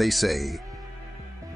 They say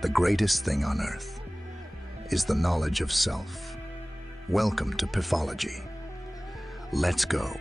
the greatest thing on earth is the knowledge of self. Welcome to Piffology. Let's go.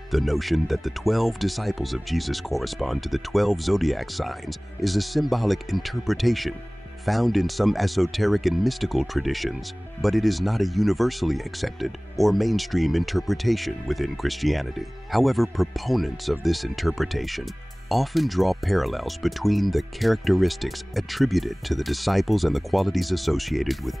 The notion that the 12 disciples of Jesus correspond to the 12 zodiac signs is a symbolic interpretation found in some esoteric and mystical traditions, but it is not a universally accepted or mainstream interpretation within Christianity. However, proponents of this interpretation often draw parallels between the characteristics attributed to the disciples and the qualities associated with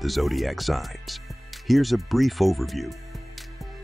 the zodiac signs. Here's a brief overview.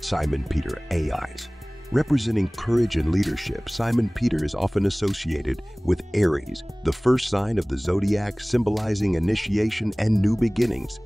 Simon Peter Aries Representing courage and leadership, Simon Peter is often associated with Aries, the first sign of the zodiac symbolizing initiation and new beginnings.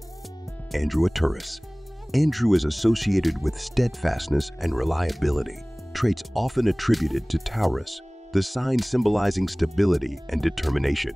Andrew Taurus. Andrew is associated with steadfastness and reliability, traits often attributed to Taurus, the sign symbolizing stability and determination.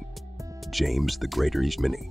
James the Greater is Gemini.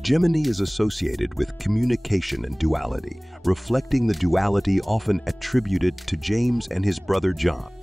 Gemini is associated with communication and duality, reflecting the duality often attributed to James and his brother John.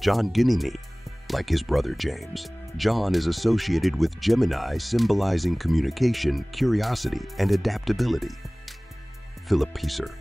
John Gemini, like his brother James, John is associated with Gemini symbolizing communication, curiosity, and adaptability. Philip Piecer.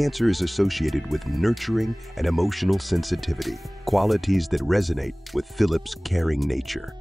Cancer is associated with nurturing and emotional sensitivity, qualities that resonate with Philip's caring nature.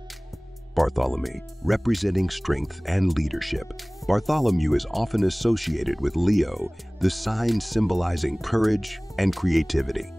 Bartholomew, representing strength and leadership. Bartholomew is often associated with Leo, the sign symbolizing courage and creativity.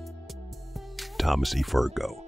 Thomas E. Virgo.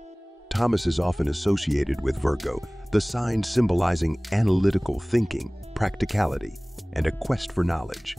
Thomas is often associated with Virgo, the sign symbolizing analytical thinking, practicality, and a quest for knowledge.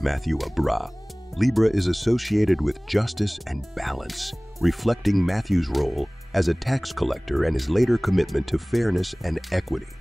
Matthew Libra. Libra is associated with justice and balance, reflecting Matthew's role as a tax collector and his later commitment to fairness and equity.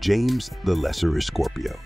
James the Lesser is Scorpio,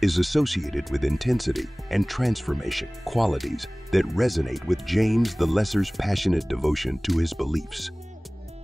is associated with intensity and transformation, qualities that resonate with James the Lesser's passionate devotion to his beliefs.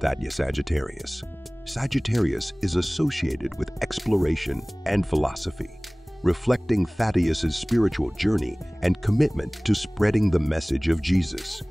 Thaddeus Sagittarius. Sagittarius is associated with exploration and philosophy, reflecting Thaddeus's spiritual journey and commitment to spreading the message of Jesus.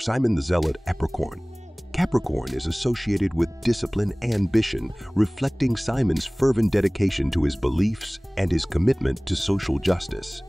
Simon the Zealot Capricorn Capricorn is associated with discipline and ambition, reflecting Simon's fervent dedication to his beliefs and his commitment to social justice.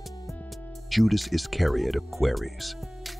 Judas Iscariot Aquarius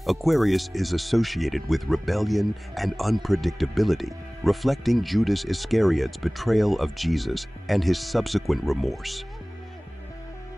Aquarius is associated with rebellion and unpredictability, reflecting Judas Iscariot's betrayal of Jesus and his subsequent remorse.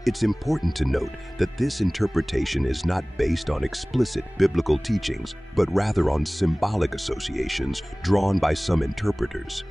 It's important to note that this interpretation is not based on explicit biblical teachings, but rather on symbolic associations drawn by some interpreters.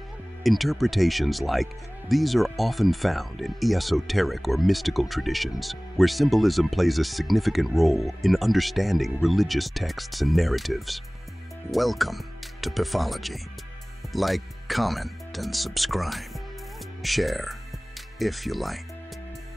Interpretations like these are often found in esoteric or mystical traditions, where symbolism plays a significant role in understanding religious texts and narratives. Welcome to Piffology. Like, comment, and subscribe. Share, if you like.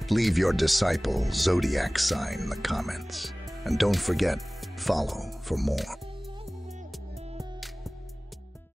Leave your disciple zodiac sign in the comments. And don't forget, follow for more.